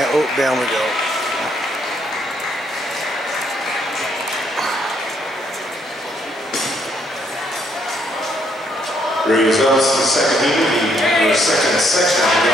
Oh, down we go. Results the second meeting, the second section